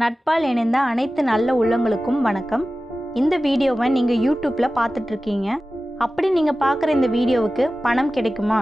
நட்பால் இணைந்த அனைத்து நல்ல உள்ளங்களுக்கும் வணக்கம். இந்த வீடியோவை நீங்கள் யூடியூப்பில் பார்த்துட்ருக்கீங்க. அப்படி நீங்கள் பார்க்குற இந்த வீடியோவுக்கு பணம் கிடைக்குமா?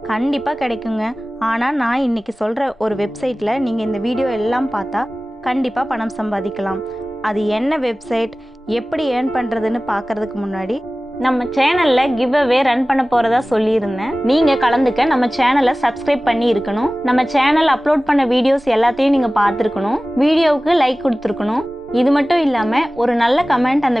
கண்டிப்பாக கிடைக்குங்க. ஆனால் நான் இன்னைக்கு சொல்கிற ஒரு வெப்சைட்டில் நீங்கள் இந்த வீடியோ எல்லாம் பார்த்தா கண்டிப்பாக பணம் சம்பாதிக்கலாம். அது என்ன வெப்சைட்? எப்படி ஏர்ன் பண்ணுறதுன்னு பார்க்கறதுக்கு முன்னாடி நம்ம சேனலில் கிவ் அவே ரன் பண்ண போகிறதா சொல்லியிருந்தேன். நீங்கள் கலந்துக்க நம்ம சேனலை சப்ஸ்கிரைப் பண்ணி இருக்கணும். நம்ம சேனல் அப்லோட் பண்ண வீடியோஸ் எல்லாத்தையும் நீங்கள் பார்த்துருக்கணும். வீடியோவுக்கு லைக் கொடுத்துருக்கணும். இது மட்டும் இல்லாமல் ஒரு நல்ல கமெண்ட் அந்த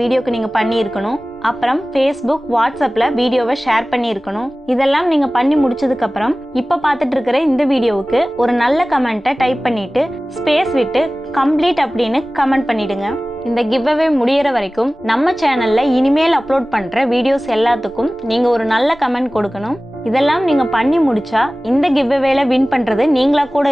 வீடியோக்கு நீங்கள் பண்ணியிருக்கணும். அப்புறம் ஃபேஸ்புக் வாட்ஸ்அப்பில் வீடியோவை ஷேர் பண்ணியிருக்கணும். இதெல்லாம் நீங்கள் பண்ணி முடிச்சதுக்கப்புறம் இப்போ பார்த்துட்டு இருக்கிற இந்த வீடியோவுக்கு ஒரு நல்ல கமெண்ட்டை டைப் பண்ணிவிட்டு ஸ்பேஸ் விட்டு கம்ப்ளீட் அப்படின்னு கமெண்ட் பண்ணிடுங்க. இந்த கிவ்அவே முடியிற வரைக்கும் நம்ம சேனல்ல இனிமேல் அப்லோட் பண்ற வீடியோஸ் எல்லாத்துக்கும் நீங்க ஒரு நல்ல கமெண்ட் கொடுக்கணும். இதெல்லாம் நீங்க பண்ணி முடிச்சா இந்த கிவ்அவேல வின் பண்றது நீங்களா கூட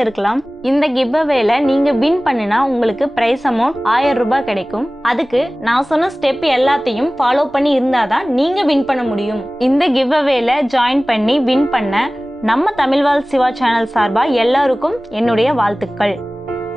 இருக்கலாம். இந்த கிவ்அவேல நீங்க வின் பண்ணினா உங்களுக்கு பிரைஸ் அமௌண்ட் ஆயிரம் ரூபாய் கிடைக்கும். அதுக்கு நான் சொன்ன ஸ்டெப் எல்லாத்தையும் ஃபாலோ பண்ணி இருந்தாதான் நீங்க வின் பண்ண முடியும். இந்த கிவ்அவேல ஜாயின் பண்ணி வின் பண்ண நம்ம தமிழ்வாழ் சிவா சேனல் சார்பா எல்லாருக்கும் என்னுடைய வாழ்த்துக்கள்.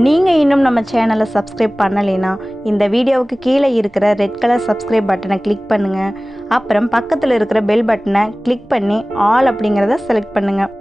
நீங்கள் இன்னும் நம்ம சேனலை சப்ஸ்கிரைப் பண்ணலைன்னா இந்த வீடியோவுக்கு கீழே இருக்கிற ரெட் கலர் சப்ஸ்கிரைப் பட்டனை கிளிக் பண்ணுங்கள் அப்புறம் பக்கத்தில் இருக்கிற பெல் பட்டனை கிளிக் பண்ணி ஆல் அப்படிங்கிறத செலக்ட் பண்ணுங்கள்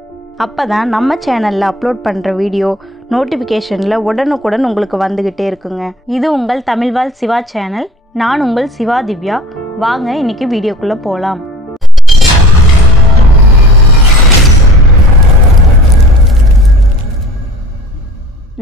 அப்போ தான் நம்ம சேனலில் அப்லோட் பண்ணுற வீடியோ நோட்டிஃபிகேஷனில் உடனுக்குடன் உங்களுக்கு வந்துக்கிட்டே இருக்குங்க. இது உங்கள் தமிழ்வாழ் சிவா சேனல் நான் உங்கள் சிவா திவ்யா. வாங்க இன்னைக்கு வீடியோக்குள்ளே போகலாம்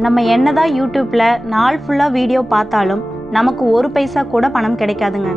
நம்ம என்னதான் யூடியூப்பில் நாள் ஃபுல்லாக வீடியோ பார்த்தாலும் நமக்கு ஒரு பைசா கூட பணம் கிடைக்காதுங்க.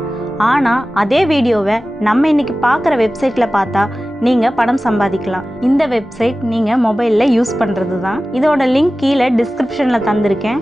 ஆனால் அதே வீடியோவை நம்ம இன்னைக்கு பார்க்குற வெப்சைட்டில் பார்த்தா நீங்கள் பணம் சம்பாதிக்கலாம். இந்த வெப்சைட் நீங்கள் மொபைலில் யூஸ் பண்ணுறது தான் இதோட லிங்க் கீழே டிஸ்கிரிப்ஷனில் தந்திருக்கேன்.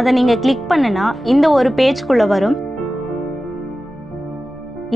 அதை நீங்கள் கிளிக் பண்ணுனா இந்த ஒரு பேஜ்குள்ளே வரும்.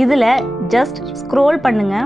இதில் ஜஸ்ட் ஸ்க்ரோல் பண்ணுங்க.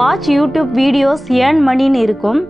வாட்ச் யூடியூப் வீடியோஸ் ஏர்ன் மணின்னு இருக்கும்.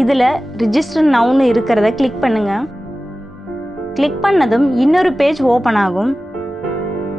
இதில் ரிஜிஸ்டர் நவுன்னு இருக்கிறத கிளிக் பண்ணுங்க. கிளிக் பண்ணதும் இன்னொரு பேஜ் ஓப்பன் ஆகும்.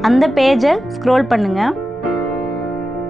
அந்த பேஜை ஸ்க்ரோல் பண்ணுங்க.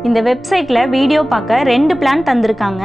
இந்த வெப்சைட்டில் வீடியோ பார்க்க ரெண்டு பிளான் தந்திருக்காங்க.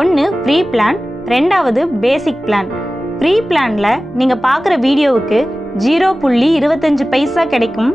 ஒன்று ஃப்ரீ பிளான் ரெண்டாவது பேசிக் பிளான் ஃப்ரீ பிளானில் நீங்கள் பார்க்குற வீடியோவுக்கு ஜீரோ புள்ளி இருபத்தஞ்சி பைசா கிடைக்கும்.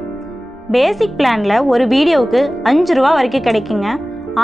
பேசிக் பிளானில் ஒரு வீடியோவுக்கு அஞ்சு ரூபா வரைக்கும் கிடைக்குங்க.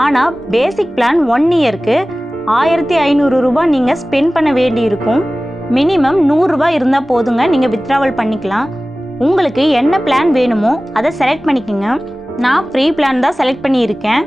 ஆனால் பேசிக் பிளான் ஒன் இயருக்கு ஆயிரத்தி ஐநூறு ரூபாய் நீங்கள் ஸ்பெண்ட் பண்ண வேண்டி இருக்கும் மினிமம் நூறுரூவா இருந்தால் போதுங்க நீங்கள் வித்ட்ராவல் பண்ணிக்கலாம். உங்களுக்கு என்ன பிளான் வேணுமோ அதை செலக்ட் பண்ணிக்கோங்க. நான் ஃப்ரீ பிளான் தான் செலக்ட் பண்ணியிருக்கேன்.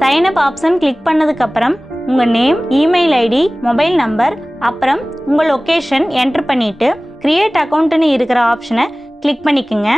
சைன் அப் ஆப்ஷன் கிளிக் பண்ணதுக்கப்புறம் உங்கள் name email ID mobile number அப்புறம் உங்கள் லொக்கேஷன் என்ட்ரு பண்ணிவிட்டு க்ரியேட் அக்கௌண்ட்டுன்னு இருக்கிற ஆப்ஷனை கிளிக் பண்ணிக்கோங்க.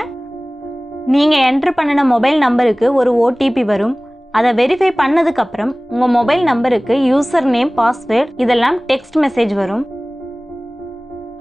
நீங்கள் என்ட்ரு பண்ணின மொபைல் நம்பருக்கு ஒரு ஓடிபி வரும். அதை வெரிஃபை பண்ணதுக்கப்புறம் உங்கள் மொபைல் நம்பருக்கு யூசர் நேம் பாஸ்வேர்டு இதெல்லாம் டெக்ஸ்ட் மெசேஜ் வரும்.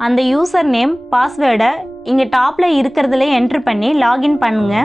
அந்த யூசர் நேம் பாஸ்வேர்டை இங்கே டாப்பில் இருக்கிறதுல என்ட்ரு பண்ணி லாகின் பண்ணுங்க.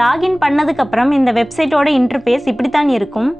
லாகின் பண்ணதுக்கப்புறம் இந்த வெப்சைட்டோட இன்டர்ஃபேஸ் இப்படி தான் இருக்கும்.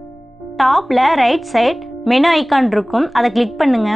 டாப்பில் ரைட் சைட் மெனு ஐக்கான் இருக்கும். அதை கிளிக் பண்ணுங்க.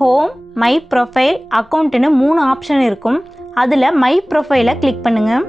ஹோம் மை ப்ரொஃபைல் அக்கௌண்ட்டுன்னு மூணு ஆப்ஷன் இருக்கும். அதில் மை ப்ரொஃபைலை கிளிக் பண்ணுங்கள்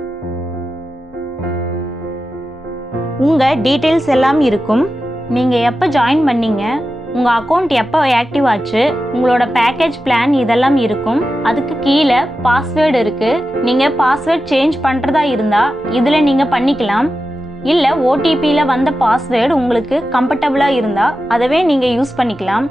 உங்கள் டீட்டெயில்ஸ் எல்லாம் இருக்கும். நீங்கள் எப்போ ஜாயின் பண்ணீங்க? உங்கள் அக்கௌண்ட் எப்போ ஆக்டிவ் ஆச்சு? உங்களோட பேக்கேஜ் பிளான் இதெல்லாம் இருக்கும். அதுக்கு கீழே பாஸ்வேர்டு இருக்குது நீங்கள் பாஸ்வேர்ட் சேஞ்ச் பண்ணுறதா இருந்தால் இதில் நீங்கள் பண்ணிக்கலாம். இல்லை ஓடிபியில் வந்த பாஸ்வேர்டு உங்களுக்கு கம்ஃபர்டபுளாக இருந்தால் அதவே நீங்கள் யூஸ் பண்ணிக்கலாம்.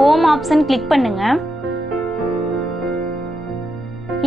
ஹோம் ஆப்ஷன் கிளிக் பண்ணுங்கள்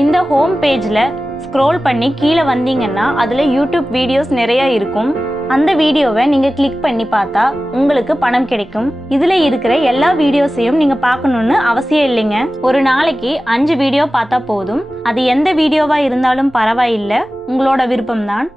இந்த ஹோம் பேஜில் ஸ்க்ரோல் பண்ணி கீழே வந்தீங்கன்னா அதில் யூடியூப் வீடியோஸ் நிறையா இருக்கும். அந்த வீடியோவை நீங்கள் கிளிக் பண்ணி பார்த்தா உங்களுக்கு பணம் கிடைக்கும். இதில் இருக்கிற எல்லா வீடியோஸையும் நீங்கள் பார்க்கணுன்னு அவசியம் இல்லைங்க. ஒரு நாளைக்கு அஞ்சு வீடியோ பார்த்தா போதும். அது எந்த வீடியோவாக இருந்தாலும் பரவாயில்லை. உங்களோட விருப்பம்தான்.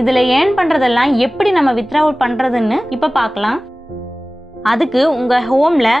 இதில் ஏர்ன் பண்ணுறதெல்லாம் எப்படி நம்ம வித்ட்ராவல் பண்ணுறதுன்னு இப்போ பார்க்கலாம். அதுக்கு உங்கள் ஹோமில்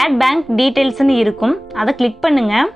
ஆட் பேங்க் டீட்டெயில்ஸ்னு இருக்கும். அதை கிளிக் பண்ணுங்கள்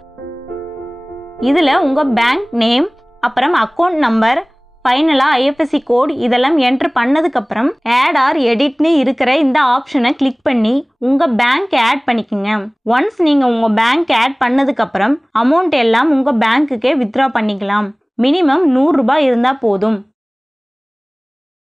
இதில் உங்கள் பேங்க் நேம் அப்புறம் அக்கௌண்ட் நம்பர் ஃபைனலாக ஐஎஃப்எஸ்சி கோட் இதெல்லாம் என்ட்ரு பண்ணதுக்கப்புறம் ஆட் ஆர் எடிட்னு இருக்கிற இந்த ஆப்ஷனை கிளிக் பண்ணி உங்கள் பேங்க் ஆட் பண்ணிக்கோங்க. ஒன்ஸ் நீங்கள் உங்கள் பேங்க் ஆட் பண்ணதுக்கப்புறம் அமௌண்ட் எல்லாம் உங்கள் பேங்க்குக்கே வித்ட்ரா பண்ணிக்கலாம். மினிமம் நூறுரூபா இருந்தால் போதும்.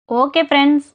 ஓகே ஃப்ரெண்ட்ஸ்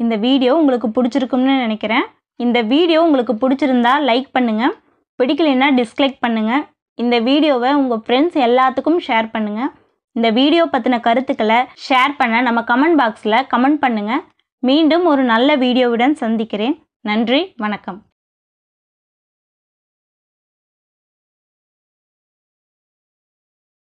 இந்த வீடியோ உங்களுக்கு பிடிச்சிருக்கும்னு நினைக்கிறேன். இந்த வீடியோ உங்களுக்கு பிடிச்சிருந்தா லைக் பண்ணுங்கள் பிடிக்கலைன்னா டிஸ்லைக் பண்ணுங்கள் இந்த வீடியோவை உங்கள் ஃப்ரெண்ட்ஸ் எல்லாத்துக்கும் ஷேர் பண்ணுங்கள் இந்த வீடியோ பற்றின கருத்துக்களை ஷேர் பண்ண நம்ம கமெண்ட் பாக்ஸில் கமெண்ட் பண்ணுங்கள் மீண்டும் ஒரு நல்ல வீடியோவுடன் சந்திக்கிறேன். நன்றி வணக்கம்.